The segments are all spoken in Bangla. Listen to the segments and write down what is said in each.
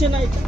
যাচ্ছে না এটা?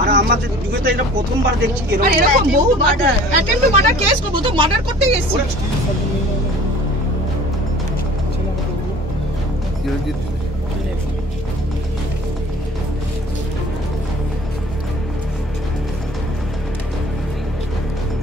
আর আমাদের যুগে তো এটা প্রথমবার দেখছি এরকম? মার্ডার অ্যাটেম্প টু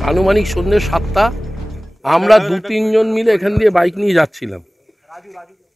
আনুমানিক সন্ধ্যে সাতটা, আমরা দু তিনজন মিলে এখান দিয়ে বাইক নিয়ে যাচ্ছিলাম।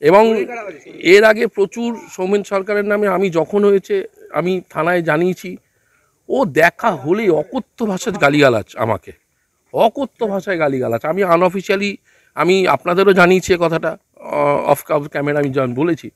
এবং এর আগে প্রচুর সৌমেন সরকারের নামে আমি যখন হয়েছে, আমি থানায় জানিয়েছি, ও দেখা হলেই অকথ্য ভাষায় গালিগালাজ আমাকে। অকথ্য ভাষায় গালিগালাজ। আমি আনঅফিসিয়ালি আমি আপনাদেরও জানিয়েছি কথাটা অফ ক্যামেরা আমি বলেছি,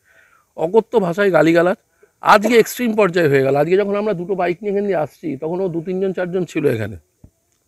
অকথ্য ভাষায় গালিগালাজ। আজকে এক্সট্রিম পর্যায়ে হয়ে গেল। আজকে যখন আমরা দুটো বাইক নিয়ে এখান আসছি, তখন ও দু তিনজন, চারজন ছিল এখানে।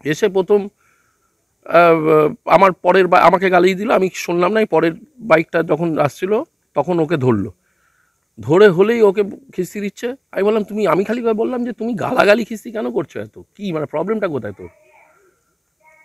এসে প্রথম আমার পরের বা- আমাকে গালি দিল, আমি শুনলাম না পরের বাইকটা যখন আসছিল, তখন ওকে ধরলো। ধরে হলেই ওকে খিস্তি দিচ্ছে। আমি বললাম, তুমি, আমি খালি বললাম যে, তুমি গালাগালি খিস্তি কেন করছ এত? কি মানে প্রবলেমটা কোথায় তোর?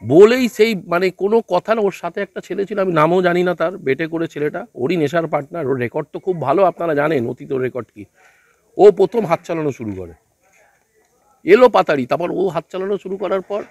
বলেই সেই মানে কোনো কথা না, ওর সাথে একটা ছেলে ছিল, আমি নামও জানি না তার, বেটে করে ছেলেটা। ওরই নেশার পার্টনার ওর রেকর্ড তো খুব ভালো, আপনারা জানেন অতীত রেকর্ড কি। ও প্রথম হাত চালানো শুরু করে। এলো পাতাড়ি তারপর ও হাত চালানো শুরু করার পর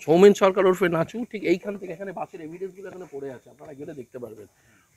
সৌমেন সরকার ওরফে নাচু ঠিক এইখান থেকে এখানে বাসের এভিডেন্সগুলো এখানে পড়ে আছে আপনারা গেলে দেখতে পারবেন।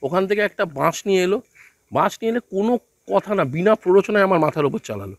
ওখান থেকে একটা বাঁশ নিয়ে এলো বাঁশ নিয়ে এলে কোনো কথা না বিনা প্ররোচনায় আমার মাথার ওপর চালালো।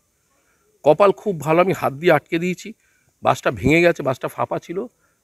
কপাল খুব ভালো আমি হাত দিয়ে আটকে দিয়েছি বাসটা ভেঙে গেছে বাসটা ফাঁপা ছিল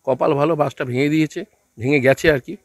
কপাল ভালো বাসটা ভেঙে দিয়েছে ভেঙে গেছে আর কি।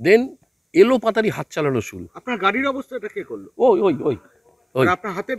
দেন এলো পাতারি হাত চালানো শুরু। আপনার গাড়ির অবস্থাটা কে করল? ওই ওই ওই।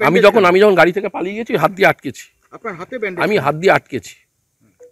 আমি যখন আমি যখন গাড়ি থেকে পালিয়ে গেছি হাত দিয়ে আটকেছি। আপনার হাতে ব্যান্ডেজ আমি হাত দিয়ে আটকেছি।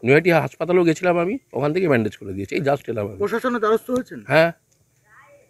নৈহাটি হাসপাতালেও গেছিলাম আমি ওখান থেকে ব্যান্ডেজ করে দিয়েছি এই জাস্ট এলাম আমি। প্রশাসনের দ্বারস্থ হয়েছেন? হ্যাঁ।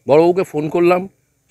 বড়বাবুকে ফোন করলাম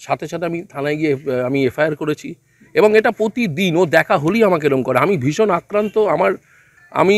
সাথে সাথে আমি থানায় গিয়ে আমি এফআইআর করেছি এবং এটা প্রতিদিন ও দেখা হলেই আমাকে এরকম করে। আমি ভীষণ আক্রান্ত আমার আমি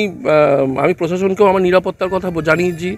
আমি প্রশাসনকেও আমার নিরাপত্তার কথা জানিয়েছি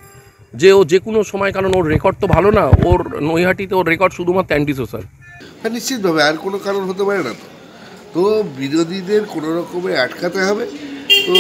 যে ও যে কোনো সময় কারণ ওর রেকর্ড তো ভালো না ওর নৈহাটিতে ওর রেকর্ড শুধুমাত্র অ্যান্টি সোশ্যাল হ্যাঁ নিশ্চিতভাবে, আর কোনো কারণ হতে পারে না তো। তো বিরোধীদের কোনো রকমে আটকাতে হবে, তো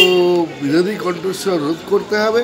বিরোধী কণ্ঠস্বর রোধ করতে হবে।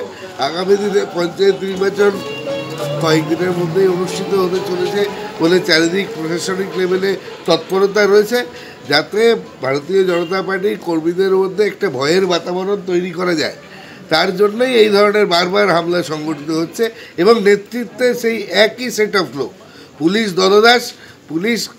আগামী দিনে পঞ্চায়েত নির্বাচন কয়েকদিনের মধ্যেই অনুষ্ঠিত হতে চলেছে বলে চারিদিক প্রশাসনিক লেভেলে তৎপরতা রয়েছে, যাতে ভারতীয় জনতা পার্টির কর্মীদের মধ্যে একটা ভয়ের বাতাবরণ তৈরি করা যায়। তার জন্যই এই ধরনের বারবার হামলা সংগঠিত হচ্ছে এবং নেতৃত্বে সেই একই সেট অফ লোক, পুলিশ দলদাস পুলিশ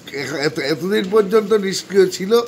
এত- এতদিন পর্যন্ত নিষ্ক্রিয় ছিল,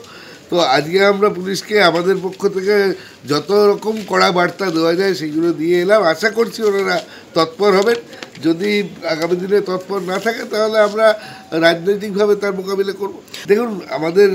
তো আজকে আমরা পুলিশকে আমাদের পক্ষ থেকে যত রকম কড়া বার্তা দেওয়া যায় সেগুলো দিয়ে এলাম। আশা করছি ওনারা তৎপর হবেন। যদি আগামী দিনে তৎপর না থাকে, তাহলে আমরা রাজনৈতিকভাবে তার মোকাবিলা করব। দেখুন, আমাদের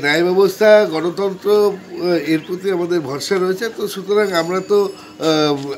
ন্যায় ব্যবস্থা, গণতন্ত্র এর প্রতি আমাদের ভরসা রয়েছে। তো সুতরাং আমরা তো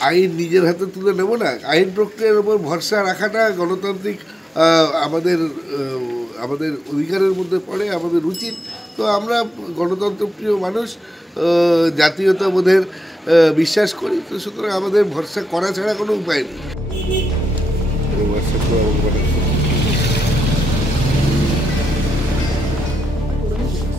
আইন নিজের হাতে তুলে নেব না। আইন প্রক্রিয়ার উপর ভরসা রাখাটা গণতান্ত্রিক আমাদের আমাদের অধিকারের মধ্যে পড়ে, আমাদের উচিত তো আমরা গণতন্ত্রপ্রিয় মানুষ জাতীয়তাবোধের বিশ্বাস করি। তো সুতরাং আমাদের ভরসা করা ছাড়া কোনো উপায় নেই।